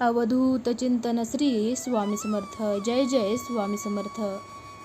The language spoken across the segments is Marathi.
अवधूत चिंतन श्री स्वामी समर्थ. जय जय स्वामी समर्थ.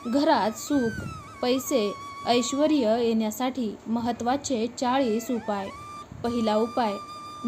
घरात सुख पैसे ऐश्वर येण्यासाठी महत्त्वाचे चाळीस उपाय. पहिला उपाय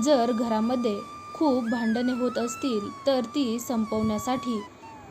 जर घरामध्ये खूप भांडणे होत असतील तर ती संपवण्यासाठी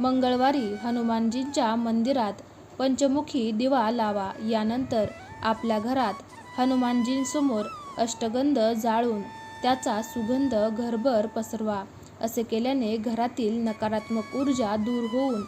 मंगळवारी हनुमानजींच्या मंदिरात पंचमुखी दिवा लावा. यानंतर आपल्या घरात हनुमानजींसमोर अष्टगंध जाळून त्याचा सुगंध घरभर पसरवा. असे केल्याने घरातील नकारात्मक ऊर्जा दूर होऊन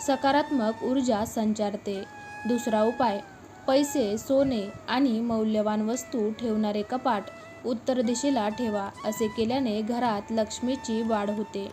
सकारात्मक ऊर्जा संचारते. दुसरा उपाय पैसे सोने आणि मौल्यवान वस्तू ठेवणारे कपाट उत्तर दिशेला ठेवा असे केल्याने घरात लक्ष्मीची वाढ होते.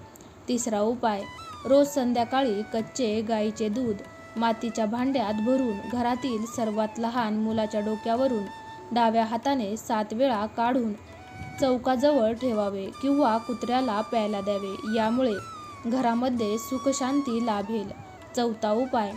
तिसरा उपाय रोज संध्याकाळी कच्चे गाईचे दूध मातीच्या भांड्यात भरून घरातील सर्वात लहान मुलाच्या डोक्यावरून डाव्या हाताने सात वेळा काढून चौकाजवळ ठेवावे किंवा कुत्र्याला प्यायला द्यावे. यामुळे घरामध्ये सुखशांती लाभेल. चौथा उपाय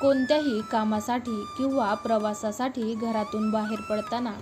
कोणत्याही कामासाठी किंवा प्रवासासाठी घरातून बाहेर पडताना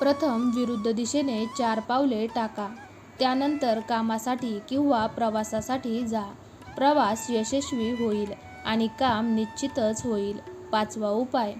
प्रथम विरुद्ध दिशेने चार पावले टाका. त्यानंतर कामासाठी किंवा प्रवासासाठी जा. प्रवास यशस्वी होईल आणि काम निश्चितच होईल. पाचवा उपाय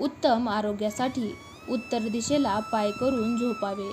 उत्तम आरोग्यासाठी उत्तर दिशेला पाय करून झोपावे.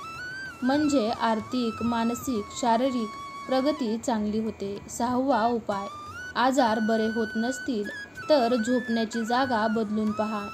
म्हणजे आर्थिक मानसिक शारीरिक प्रगती चांगली होते. सहावा उपाय. आजार बरे होत नसतील तर झोपण्याची जागा बदलून पहा.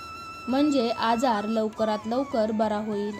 म्हणजे आजार लवकरात लवकर बरा होईल.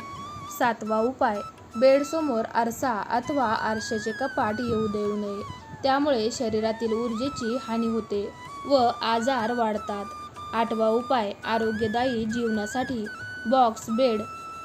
सातवा उपाय. बेडसमोर आरसा अथवा आरशाचे कपाट येऊ देऊ नये. त्यामुळे शरीरातील ऊर्जेची हानी होते व आजार वाढतात. आठवा उपाय. आरोग्यदायी जीवनासाठी बॉक्स बेड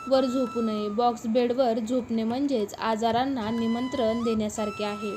वर झोपू नये. बॉक्स बेडवर झोपणे म्हणजेच आजारांना निमंत्रण देण्यासारखे आहे.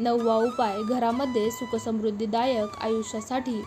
नववा उपाय घरामध्ये सुखसमृद्धीदायक आयुष्यासाठी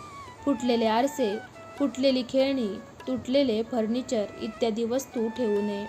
फुटलेले आरसे फुटलेली खेळणी तुटलेले फर्निचर इत्यादी वस्तू ठेवू नये.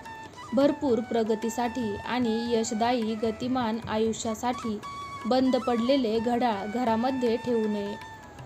भरपूर प्रगतीसाठी आणि यशदायी गतिमान आयुष्यासाठी बंद पडलेले घड्याळ घरामध्ये ठेवू नये.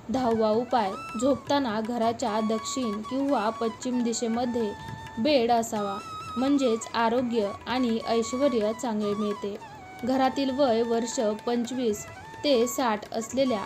दहावा उपाय झोपताना घराच्या दक्षिण किंवा पश्चिम दिशेमध्ये बेड असावा. म्हणजेच आरोग्य आणि ऐश्वर चांगले मिळते. घरातील वय वर्ष पंचवीस ते साठ असलेल्या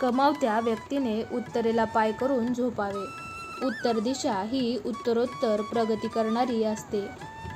कमावत्या व्यक्तीने उत्तरेला पाय करून झोपावे. उत्तर दिशा ही उत्तरोत्तर प्रगती करणारी असते.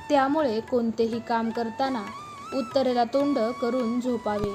त्यामुळे कोणतेही काम करताना उत्तरेला तोंड करून झोपावे.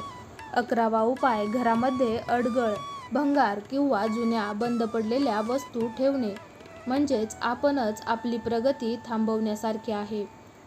अकरावा उपाय घरामध्ये अडगळ भंगार किंवा जुन्या बंद पडलेल्या वस्तू ठेवणे. म्हणजेच आपणच आपली प्रगती थांबवण्यासारखे आहे.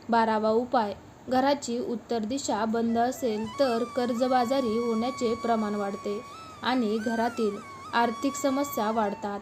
बारावा उपाय घराची उत्तर दिशा बंद असेल तर कर्जबाजारी होण्याचे प्रमाण वाढते आणि घरातील आर्थिक समस्या वाढतात.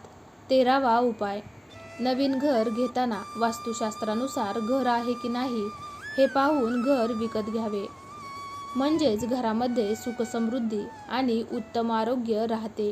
तेरावा उपाय नवीन घर घेताना वास्तुशास्त्रानुसार घर आहे की नाही हे पाहून घर विकत घ्यावे. म्हणजेच घरामध्ये सुखसमृद्धी आणि उत्तम आरोग्य राहते.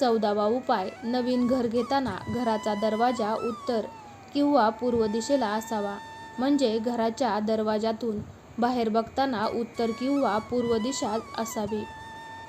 चौदावा उपाय नवीन घर घेताना घराचा दरवाजा उत्तर किंवा पूर्व दिशेला असावा. म्हणजे घराच्या दरवाजातून बाहेर बघताना उत्तर किंवा पूर्व दिशा असावी.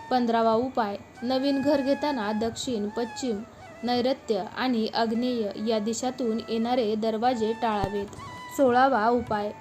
पंधरावा उपाय नवीन घर घेताना दक्षिण पश्चिम नैऋत्य आणि आग्नेय या दिशातून येणारे दरवाजे टाळावेत. सोळावा उपाय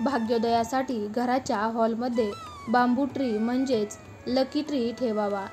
भाग्योदयासाठी घराच्या हॉलमध्ये बांबू ट्री म्हणजेच लकी ट्री ठेवावा.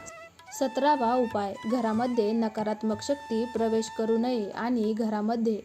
सतरावा उपाय. घरामध्ये नकारात्मक शक्ती प्रवेश करू नये आणि घरामध्ये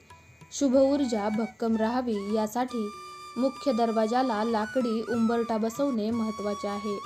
शुभ ऊर्जा भक्कम राहावी यासाठी मुख्य दरवाजाला लाकडी उंबरटा बसवणे महत्त्वाचे आहे.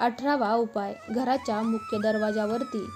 अठरावा उपाय. घराच्या मुख्य दरवाजावरती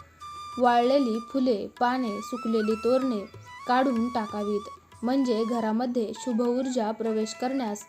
वाळलेली फुले पाने सुकलेली तोरणे काढून टाकावीत. म्हणजे घरामध्ये शुभ ऊर्जा प्रवेश करण्यास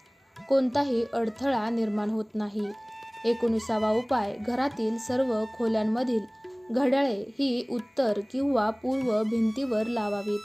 कोणताही अडथळा निर्माण होत नाही. एकोणीसावा उपाय. घरातील सर्व खोल्यांमधील घड्याळे ही उत्तर किंवा पूर्व भिंतीवर लावावीत.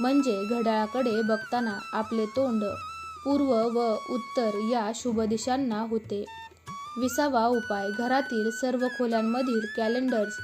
म्हणजे घड्याळाकडे बघताना आपले तोंड पूर्व व उत्तर या शुभ दिशांना होते. विसावा उपाय घरातील सर्व खोल्यांमधील कॅलेंडर्स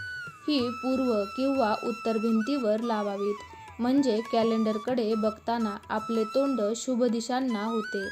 ही पूर्व किंवा उत्तर भिंतीवर लावावीत. म्हणजे कॅलेंडरकडे बघताना आपले तोंड शुभ दिशांना होते.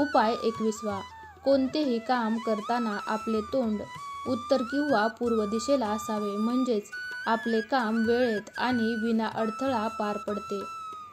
उपाय एकविसवा कोणतेही काम करताना आपले तोंड उत्तर किंवा पूर्व दिशेला असावे. म्हणजेच आपले काम वेळेत आणि विना अडथळा पार पडते.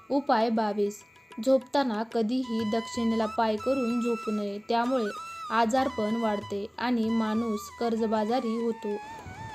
उपाय बावीस. झोपताना कधीही दक्षिणेला पाय करून झोपू नये. त्यामुळे आजारपण वाढते आणि माणूस कर्जबाजारी होतो.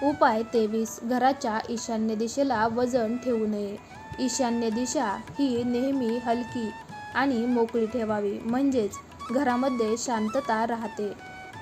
उपाय तेवीस. घराच्या ईशान्य दिशेला वजन ठेवू नये. ईशान्य दिशा ही नेहमी हलकी आणि मोकळी ठेवावी. म्हणजेच घरामध्ये शांतता राहते.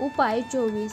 उपाय चोवीस.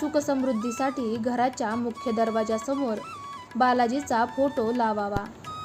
सुखसमृद्धीसाठी घराच्या मुख्य दरवाजासमोर बालाजीचा फोटो लावावा.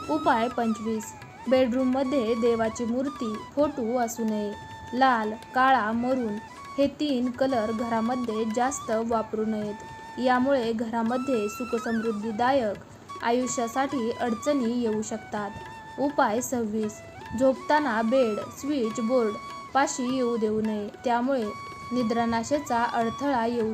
उपाय पंचवीस. बेडरूममध्ये देवाची मूर्ती फोटो असू नये. लाल काळा मरून हे तीन कलर घरामध्ये जास्त वापरू नयेत. यामुळे घरामध्ये सुखसमृद्धीदायक आयुष्यासाठी अडचणी येऊ शकतात. उपाय सव्वीस. झोपताना बेड स्विच बोर्ड पाशी येऊ देऊ नये. त्यामुळे निद्रानाशेचा अडथळा येऊ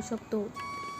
शकतो.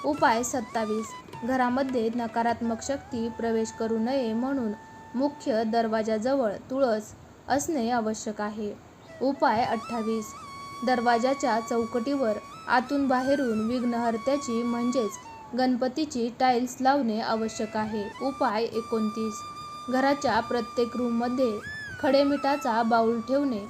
उपाय सत्तावीस. घरामध्ये नकारात्मक शक्ती प्रवेश करू नये म्हणून मुख्य दरवाजाजवळ तुळस असणे आवश्यक आहे. उपाय अठ्ठावीस. दरवाजाच्या चौकटीवर आतून बाहेरून विघ्नहर्त्याची म्हणजेच गणपतीची टाईल्स लावणे आवश्यक आहे. उपाय एकोणतीस. घराच्या प्रत्येक रूममध्ये खडे मिठाचा बाऊल ठेवणे.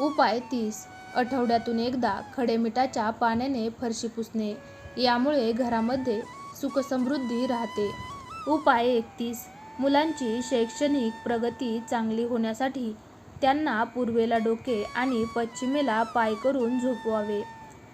उपाय तीस. आठवड्यातून एकदा खडे मिठाच्या पाण्याने फरशी पुसणे. यामुळे घरामध्ये सुखसमृद्धी राहते. उपाय एकतीस. मुलांची शैक्षणिक प्रगती चांगली होण्यासाठी त्यांना पूर्वेला डोके आणि पश्चिमेला पाय करून झोपवावे.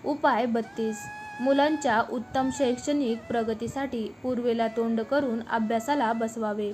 उपाय बत्तीस. मुलांच्या उत्तम शैक्षणिक प्रगतीसाठी पूर्वेला तोंड करून अभ्यासाला बसवावे.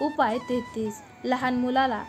उपाय तेहतीस. लहान मुलाला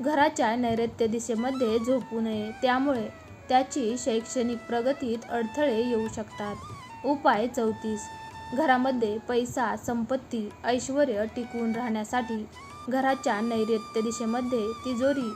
घराच्या नैऋत्य दिशेमध्ये झोपू नये. त्यामुळे त्याची शैक्षणिक प्रगतीत अडथळे येऊ शकतात. उपाय चौतीस. घरामध्ये पैसा संपत्ती ऐश्वर टिकून राहण्यासाठी घराच्या नैऋत्य दिशेमध्ये तिजोरी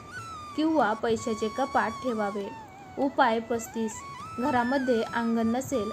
किंवा पैशाचे कपाट ठेवावे. उपाय पस्तीस. घरामध्ये अंगण नसेल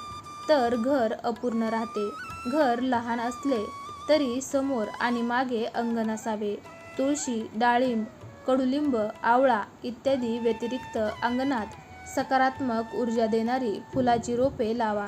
तर घर अपूर्ण राहते. घर लहान असले तरी समोर आणि मागे अंगण असावे. तुळशी डाळिंब कडुलिंब आवळा इत्यादी व्यतिरिक्त अंगणात सकारात्मक ऊर्जा देणारी फुलाची रोपे लावा.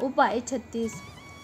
उपाय छत्तीस.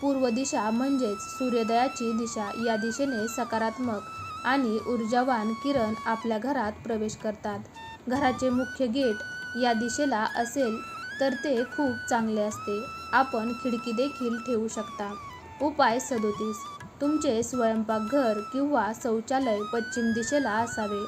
पूर्व दिशा म्हणजेच सूर्योदयाची दिशा. या दिशेने सकारात्मक आणि ऊर्जावान किरण आपल्या घरात प्रवेश करतात. घराचे मुख्य गेट या दिशेला असेल तर ते खूप चांगले असते. आपण खिडकी देखील ठेवू शकता. उपाय सदोतीस. तुमचे स्वयंपाकघर किंवा शौचालय पश्चिम दिशेला असावे.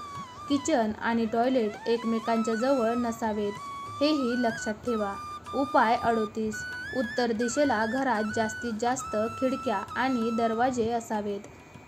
किचन आणि टॉयलेट एकमेकांच्या जवळ नसावेत. हेही लक्षात ठेवा. उपाय अडोतीस. उत्तर दिशेला घरात जास्तीत जास्त खिडक्या आणि दरवाजे असावेत.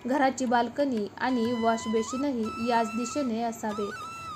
घराची बाल्कनी आणि वॉशबेसिनही याच दिशेने असावे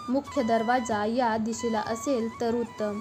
मुख्य दरवाजा या दिशेला असेल तर उत्तम.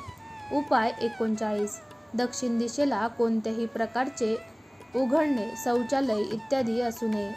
उपाय एकोणचाळीस. दक्षिण दिशेला कोणत्याही प्रकारचे उघडणे शौचालय इत्यादी असू नये.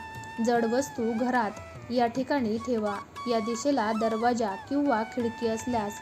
जड वस्तू घरात या ठिकाणी ठेवा. या दिशेला दरवाजा किंवा खिडकी असल्यास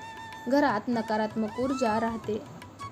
घरात नकारात्मक ऊर्जा राहते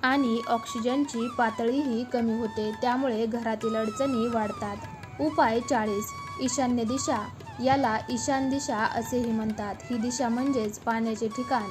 आणि ऑक्सिजनची पातळीही कमी होते. त्यामुळे घरातील अडचणी वाढतात. उपाय चाळीस. ईशान्य दिशा. याला ईशान दिशा असेही म्हणतात. ही दिशा म्हणजेच पाण्याचे ठिकाण.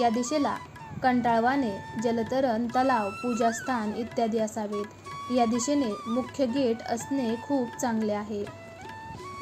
या दिशेला कंटाळवाने जलतरण तलाव पूजास्थान इत्यादी असावेत. या दिशेने मुख्य गेट असणे खूप चांगले आहे.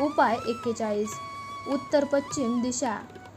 उपाय एक्केचाळीस. उत्तर पश्चिम दिशा.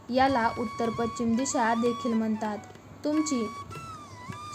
याला उत्तर पश्चिम दिशा देखील म्हणतात. तुमची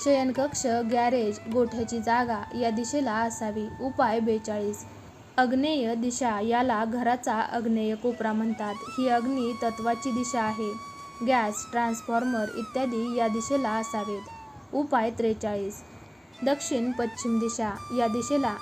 शयनकक्ष गॅरेज गोठ्याची जागा या दिशेला असावी. उपाय बेचाळीस. अग्नेय दिशा. याला घराचा अग्नेय कोपरा म्हणतात. ही अग्नी तत्वाची दिशा आहे. गॅस ट्रान्सफॉर्मर इत्यादी या दिशेला असावेत. उपाय त्रेचाळीस. दक्षिण पश्चिम दिशा. या दिशेला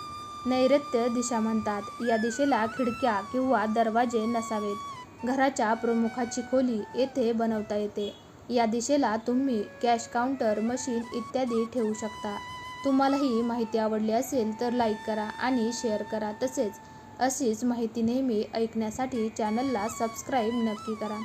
नैऋत्य दिशा म्हणतात. या दिशेला खिडक्या किंवा दरवाजे नसावेत. घराच्या प्रमुखाची खोली येथे बनवता येते. या दिशेला तुम्ही कॅश काउंटर मशीन इत्यादी ठेवू शकता. तुम्हाला ही माहिती आवडली असेल तर लाईक करा आणि शेअर करा. तसेच अशीच माहिती नेहमी ऐकण्यासाठी चॅनलला सबस्क्राईब नक्की करा.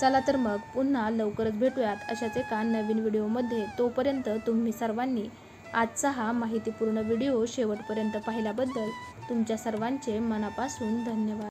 चला तर मग पुन्हा लवकरच भेटूयात अशाच एका नवीन व्हिडिओमध्ये. तोपर्यंत तुम्ही सर्वांनी आजचा हा माहितीपूर्ण व्हिडिओ शेवटपर्यंत पाहिल्याबद्दल तुमच्या सर्वांचे मनापासून धन्यवाद.